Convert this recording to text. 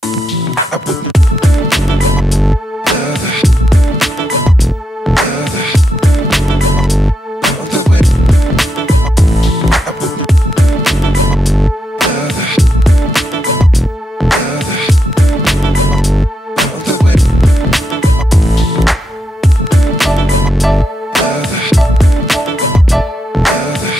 I put